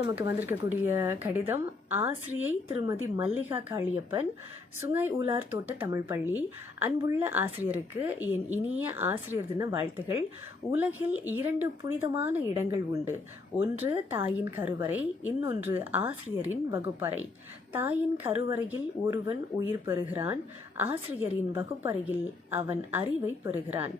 நமக்கு வந்திருக்கக்கூடிய கடிதம் ஆசிரியை திருமதி மல்லிகா காளியப்பன் சுங்கை ஊலார் தோட்ட தமிழ் பள்ளி. அன்புள்ள ஆசிரியருக்கு என் இனிய ஆசிரியர் தின வாழ்த்துகள். உலகில் இரண்டு புனிதமான இடங்கள் உண்டு. ஒன்று தாயின் கருவறை இன்னொன்று ஆசிரியரின் வகுப்பறை. தாயின் கருவறையில் ஒருவன் உயிர் பெறுகிறான் ஆசிரியரின் வகுப்பறையில் அவன் அறிவை பெறுகிறான்.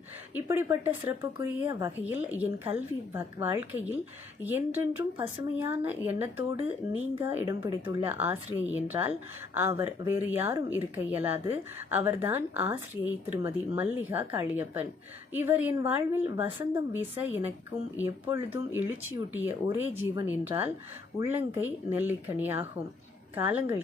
இப்படிப்பட்ட சிறப்புக்குரிய வகையில் என் கல்வி வ- வாழ்க்கையில் என்றென்றும் பசுமையான எண்ணத்தோடு நீங்க இடம் பிடித்துள்ள ஆசிரியை என்றால் அவர் வேறு யாரும் இருக்க இயலாது. அவர்தான் ஆசிரியை திருமதி மல்லிகா காளியப்பன். இவர் என் வாழ்வில் வசந்தம் வீச எனக்கும் எப்பொழுதும் எழுச்சியூட்டிய ஒரே ஜீவன் என்றால் உள்ளங்கை நெல்லிக்கனியாகும். காலங்கள்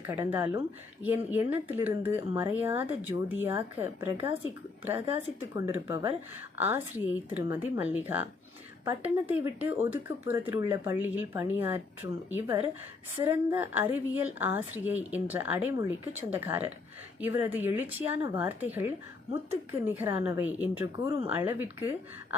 கடந்தாலும் என் எண்ணத்திலிருந்து மறையாத ஜோதியாக பிரகாசி பிரகாசித்து கொண்டிருப்பவர் ஆசிரியை திருமதி மல்லிகா. பட்டணத்தை விட்டு ஒதுக்குப்புறத்தில் உள்ள பள்ளியில் பணியாற்றும் இவர் சிறந்த அறிவியல் ஆசிரியை என்ற அடைமொழிக்கு சொந்தக்காரர். இவரது எழுச்சியான வார்த்தைகள் முத்துக்கு நிகரானவை என்று கூறும் அளவிற்கு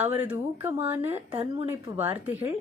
அவரது ஊக்கமான தன்முனைப்பு வார்த்தைகள்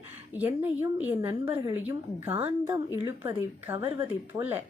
என்னையும் என் நண்பர்களையும் காந்தம் இழுப்பதை கவர்வதைப் போல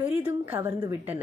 பெரிதும் கவர்ந்து விட்டன.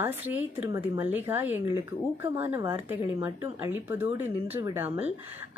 ஆசிரியை திருமதி மல்லிகா எங்களுக்கு ஊக்கமான வார்த்தைகளை மட்டும் அளிப்பதோடு நின்று விடாமல்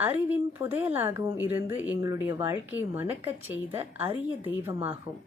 அறிவின் புதையலாகவும் இருந்து எங்களுடைய வாழ்க்கையை மணக்கச் செய்த அரிய தெய்வமாகும்.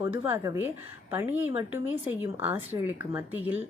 பொதுவாகவே பணியை மட்டுமே செய்யும் ஆசிரியர்களுக்கு மத்தியில்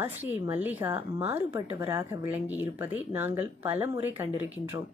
ஆசிரியை மல்லிகா மாறுபட்டவராக விளங்கி இருப்பதை நாங்கள் பலமுறை கண்டிருக்கின்றோம்.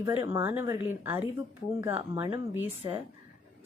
இவர் மாணவர்களின் அறிவு பூங்கா மனம் வீச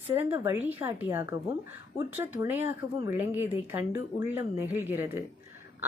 சிறந்த வழிகாட்டியாகவும் உற்ற துணையாகவும் விளங்கியதைக் கண்டு உள்ளம் நெகிழ்கிறது.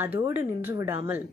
அதோடு நின்றுவிடாமல்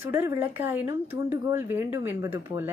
சுடர் விளக்காயினும் தூண்டுகோல் வேண்டும் என்பது போல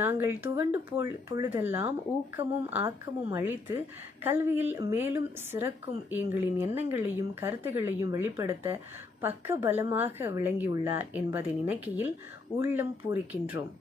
நாங்கள் துவண்டு பொழு பொழுதெல்லாம் ஊக்கமும் ஆக்கமும் அளித்து கல்வியில் மேலும் சிறக்கும் எங்களின் எண்ணங்களையும் கருத்துகளையும் வெளிப்படுத்த பக்க பலமாக விளங்கியுள்ளார் என்பதை நினைக்கையில் உள்ளம் பூரிக்கின்றோம்.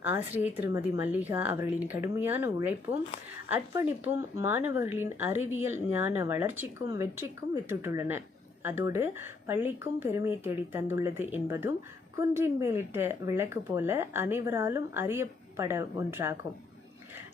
ஆசிரியை திருமதி மல்லிகா அவர்களின் கடுமையான உழைப்பும் அர்ப்பணிப்பும் மாணவர்களின் அறிவியல் ஞான வளர்ச்சிக்கும் வெற்றிக்கும் வித்துட்டுள்ளன. அதோடு பள்ளிக்கும் பெருமையை தேடி தந்துள்ளது என்பதும் குன்றின் மேலிட்ட விளக்கு போல அனைவராலும் அறியப்பட ஒன்றாகும்.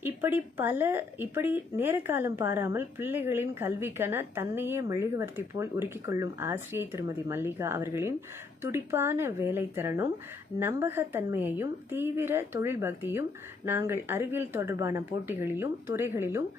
இப்படி பல இப்படி நேரக்காலம் பாராமல் பிள்ளைகளின் கல்விக்கென தன்னையே மெழுகுவர்த்தி போல் உருக்கிக் கொள்ளும் ஆசிரியை திருமதி மல்லிகா அவர்களின் துடிப்பான வேலைத்திறனும் நம்பகத்தன்மையையும் தீவிர தொழில் பக்தியும் நாங்கள் அறிவியல் தொடர்பான போட்டிகளிலும் துறைகளிலும்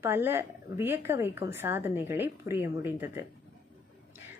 பல வியக்க வைக்கும் சாதனைகளை புரிய முடிந்தது.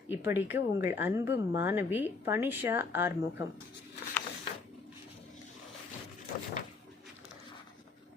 இப்படிக்கு உங்கள் அன்பு மாணவி பனிஷா ஆர்முகம்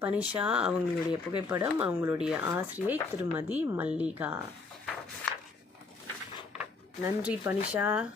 பனிஷா அவங்களுடைய புகைப்படம் அவங்களுடைய ஆசிரியை திருமதி மல்லிகா. நன்றி பனிஷா.